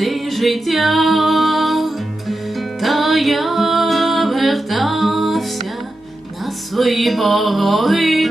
Безвісти життя, та я вертався на свої пороги,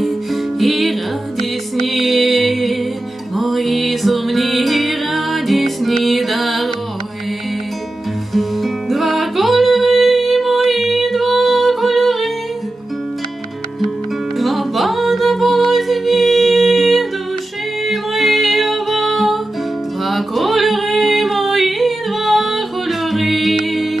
два кольори мої, два кольори,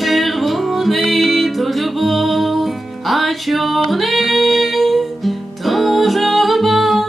червоний то любов, а чорний то журба.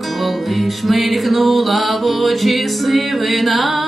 Коли шмелькнула в очі сивина,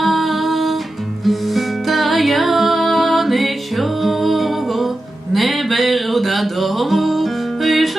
та я нічого не беру додому, лиш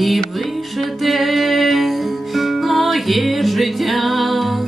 і вишите моє життя,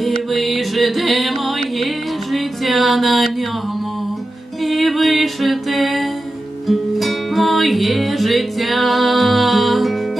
і вишите моє життя на ньому, і вишите моє життя,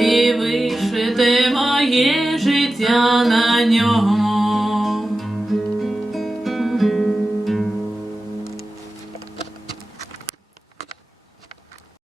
і вишите моє життя на ньому.